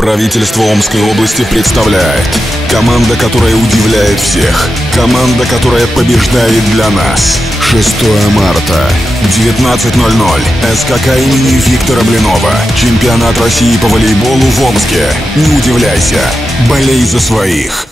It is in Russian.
Правительство Омской области представляет. Команда, которая удивляет всех. Команда, которая побеждает для нас. 6 марта 19.00 СКК имени Виктора Блинова. Чемпионат России по волейболу в Омске. Не удивляйся, болей за своих.